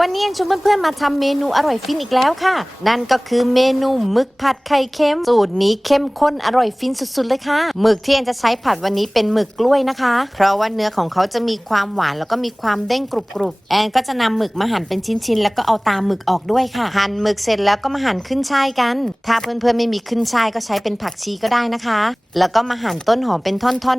วันนี้แอนชวนเพื่อนๆมาทำเมนูอร่อยฟินอีกแล้วค่ะ นั่นก็คือเมนูหมึกผัดไข่เค็ม สูตรนี้เข้มข้นอร่อยฟินสุดๆเลยค่ะหมึกที่แอนจะใช้ผัดวันนี้เป็นหมึกกล้วยนะคะ เพราะว่าเนื้อของเขาจะมีความหวานแล้วก็มีความเด้งกรุบๆแอนก็จะนำหมึกมาหั่นเป็นชิ้นๆแล้วก็เอาตาหมึกออกด้วยค่ะ หั่นหมึกเสร็จแล้วก็มาหั่นขึ้นช่ายกัน ถ้าเพื่อนๆไม่มีขึ้นช่ายก็ใช้เป็นผักชีก็ได้นะคะ แล้วก็มาหั่นต้นหอมเป็นท่อน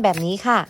ๆแบบนี้ค่ะ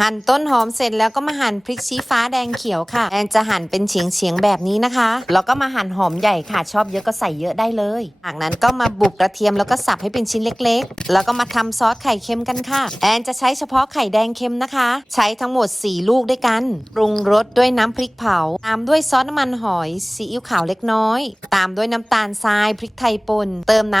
หั่นต้นหอมเสร็จแล้วก็มาหั่นพริกชี้ฟ้าแดงเขียวค่ะ แอนจะหั่นเป็นเฉียงเฉียงๆแบบนี้นะคะ แล้วก็มาหั่นหอมใหญ่ค่ะ ชอบเยอะก็ใส่เยอะได้เลยจากนั้นก็มาบุกกระเทียมแล้วก็สับให้เป็นชิ้นเล็กๆ แล้วก็มาทำซอสไข่เค็มกันค่ะ แอนจะใช้เฉพาะไข่แดงเค็มนะคะ ใช้ทั้งหมด 4 ลูกด้วยกัน ปรุงรสด้วยน้ำพริกเผา ตามด้วยซอสน้ำมันหอย ซีอิ๊วขาวเล็กน้อย ตามด้วยน้ำตาลทราย พริกไทยป่น เติมน้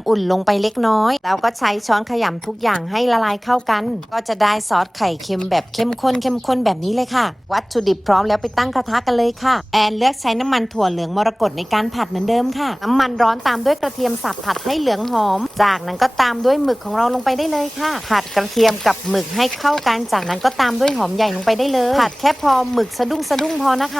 ำอุ่นลงไปเล็กน้อย แล้วก็ใช้ช้อนขยำทุกอย่างให้ละลายเข้ากัน ก็จะได้ซอสไข่เค็มแบบเข้มข้นเข้มข้นแบบนี้เลยค่ะ วัตถุดิบพร้อมแล้วไปตั้งกระทะกันเลยค่ะ แอนเลือกใช้น้ำมันถั่วเหลืองมรกตในการผัดเหมือนเดิมค่ะ น้ำมันร้อนตามด้วยกระเทียมสับผัดให้เหลืองหอม จากนั้นก็ตามด้วยหมึกของเราลงไปได้เลยค่ะ ผัดกระเทียมกับหมึกให้เข้ากันจากนั้นก็ตามด้วยหอมใหญ่ลงไปได้เลย ผัดแค่พอหมึกสะดุ้งสะดุ้งพอนะค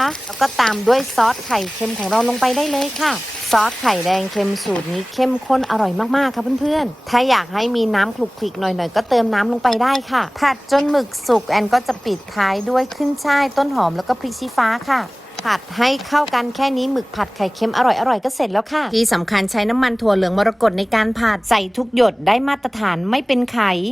ะ แล้วก็ตามด้วยซอสไข่เค็มของเราลงไปได้เลยค่ะ ซอสไข่แดงเค็มสูตรนี้เข้มข้นอร่อยมากๆค่ะเพื่อนๆ ถ้าอยากให้มีน้ำคลุกคลิกหน่อยๆ ก็เติมน้ำลงไปได้ค่ะ ผัดจนหมึกสุกแอนก็จะปิดท้ายด้วยขึ้นช่ายต้นหอมแล้วก็พริกชี้ฟ้าค่ะ ผัดให้เข้ากันแค่นี้หมึกผัดไข่เค็มอร่อยๆก็เสร็จแล้วค่ะ ที่สำคัญใช้น้ำมันถั่วเหลืองมรกตในการผัดใส่ทุกหยดได้มาตรฐานไม่เป็นไข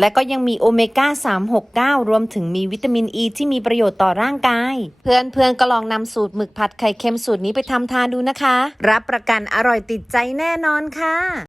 และก็ยังมีโอเมก้า 369 รวมถึงมีวิตามินอ e ีที่มีประโยชน์ต่อร่างกาย เพื่อนๆก็ลองนำสูตรหมึกผัดไข่เค็มสูตรนี้ไปทำทานดูนะคะ รับประกันอร่อยติดใจแน่นอนค่ะ